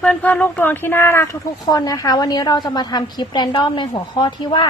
เพื่อนเพื่อนลูกดวงที่น่ารักทุกๆคนนะคะ วันนี้เราจะมาทำคลิปแรนดอมในหัวข้อที่ว่า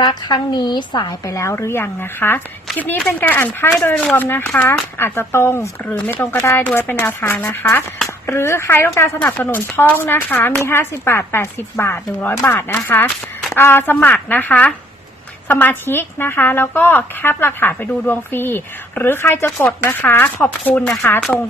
รักครั้งนี้สายไปแล้วหรือยังนะคะ คลิปนี้เป็นการอ่านไพ่โดยรวมนะคะ อาจจะตรงหรือไม่ตรงก็ได้ด้วยเป็นแนวทางนะคะ หรือใครต้องการสนับสนุนช่องนะคะ มี 50 บาท 80 บาท 100 บาทนะคะสมัครนะคะสมาชิกนะคะ แล้วก็แคปหลักฐานไปดูดวงฟรี หรือใครจะกดนะคะ ขอบคุณนะคะ ตรง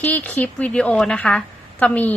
ที่คลิปวิดีโอนะคะ จะมี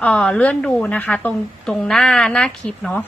เอ่อเลื่อนดูนะคะ ตรงตรงหน้าหน้าคลิปเนาะ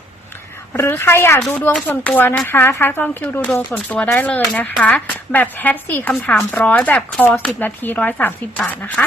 หรือใครอยากดูดวงส่วนตัวนะคะทักจองคิวดูดวงส่วนตัวได้เลยนะคะ แบบแชทสี่คำถามร้อยแบบคอสิบนาทีร้อยสามสิบบาทนะคะ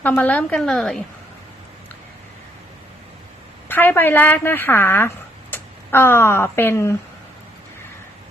เรามาเริ่มกันเลยไพ่ใบแรกนะคะเอ่อเป็น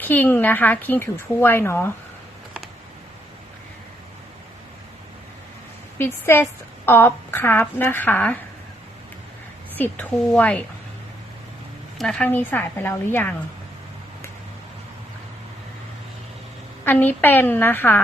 คิงนะคะคิงถือถ้วยเนาะ Princess of Cup นะคะสิบถ้วย และข้างนี้สายไปแล้วหรือยัง อันนี้เป็นนะคะ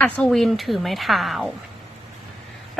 อัศวินถือไม้เท้า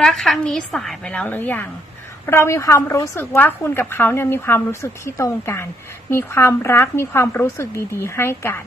รักครั้งนี้สายไปแล้วหรือยัง เรามีความรู้สึกว่าคุณกับเขาเนี่ยมีความรู้สึกที่ตรงกัน มีความรัก มีความรู้สึกดี ๆ ให้กัน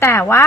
แต่ว่า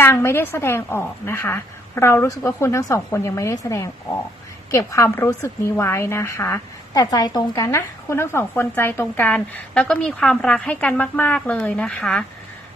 ยังไม่ได้แสดงออกนะคะ เรารู้สึกว่าคุณทั้งสองคนยังไม่ได้แสดงออก เก็บความรู้สึกนี้ไว้นะคะ แต่ใจตรงกันนะ คุณทั้งสองคนใจตรงกัน แล้วก็มีความรักให้กันมาก ๆเลยนะคะ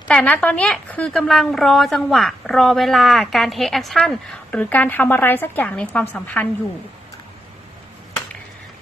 แต่ณตอนนี้คือกำลังรอจังหวะ รอเวลาการเทคแอคชั่นหรือการทำอะไรสักอย่างในความสัมพันธ์อยู่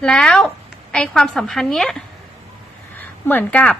แล้วไอความสัมพันธ์เนี้ยเหมือนกับ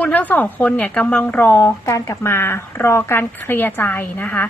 คุณทั้งสองคนเนี่ยกำลังรอการกลับมา รอการเคลียร์ใจนะคะ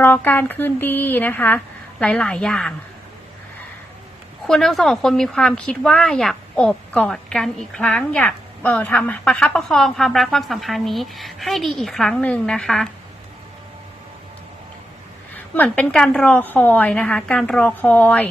รอการคืนดีนะคะ หลายๆ อย่าง คุณทั้งสองคนมีความคิดว่าอยากโอบกอดกันอีกครั้ง อยากเอ่อทำประคับประคองความรักความสัมพันธ์นี้ให้ดีอีกครั้งหนึ่งนะคะ เหมือนเป็นการรอคอยนะคะ การรอคอย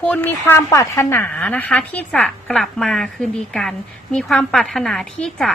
คุณมีความปรารถนานะคะ ที่จะกลับมาคืนดีกัน มีความปรารถนาที่จะ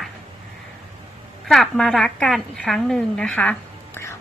กลับมารักกันอีกครั้งหนึ่งนะคะ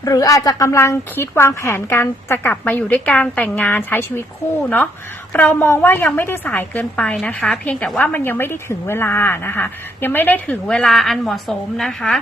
หรืออาจจะกำลังคิดวางแผนการจะกลับมาอยู่ด้วยกันแต่งงานใช้ชีวิตคู่เนาะเรามองว่ายังไม่ได้สายเกินไปนะคะ เพียงแต่ว่ามันยังไม่ได้ถึงเวลานะคะ ยังไม่ได้ถึงเวลาอันเหมาะสมนะคะ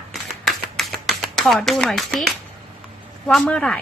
ขอดูหน่อยสิว่าเมื่อไหร่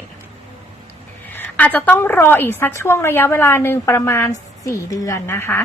อาจจะต้องรออีกสักช่วงระยะเวลาหนึ่งประมาณ 4 เดือนนะคะ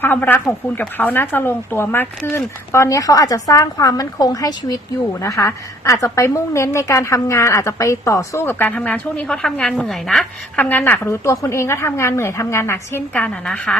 ความรักของคุณกับเขาน่าจะลงตัวมากขึ้น ตอนนี้เขาอาจจะสร้างความมั่นคงให้ชีวิตอยู่นะคะ อาจจะไปมุ่งเน้นในการทำงาน อาจจะไปต่อสู้กับการทำงานช่วงนี้เขาทำงานเหนื่อยนะทำงานหนักหรือตัวคุณเองก็ทำงานเหนื่อยทำงานหนักเช่นกันอะนะคะ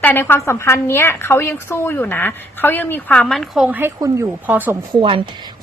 แต่ในความสัมพันธ์เนี้ยเขายังสู้อยู่นะเขายังมีความมั่นคงให้คุณอยู่พอสมควร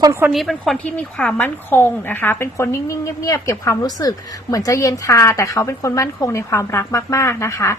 คนคนนี้เป็นคนที่มีความมั่นคงนะคะ เป็นคนนิ่งๆเงียบๆเก็บความรู้สึก เหมือนจะเย็นชา แต่เขาเป็นคนมั่นคงในความรักมาก ๆนะคะ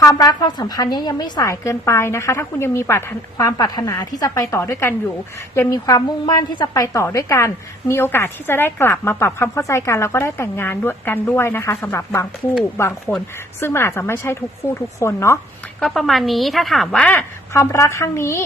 ความรักความสัมพันธ์เนี้ยยังไม่สายเกินไปนะคะ ถ้าคุณยังมีปรารถความปรารถนาที่จะไปต่อด้วยกันอยู่ ยังมีความมุ่งมั่นที่จะไปต่อด้วยกัน มีโอกาสที่จะได้กลับมาปรับความเข้าใจกัน แล้วก็ได้แต่งงานด้วยกันด้วยนะคะสำหรับบางคู่บางคน ซึ่งมันอาจจะไม่ใช่ทุกคู่ทุกคนเนาะก็ประมาณนี้ถ้าถามว่าความรักครั้งนี้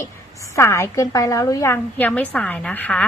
สายเกินไปแล้วหรือยังยังไม่สายนะคะ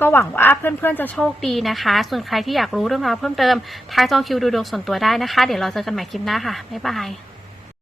ก็หวังว่าเพื่อนๆจะโชคดีนะคะ ส่วนใครที่อยากรู้เรื่องราวเพิ่มเติมทักจองคิวดูดวงส่วนตัวได้นะคะ เดี๋ยวเราเจอกันใหม่คลิปหน้าค่ะ บ๊ายบาย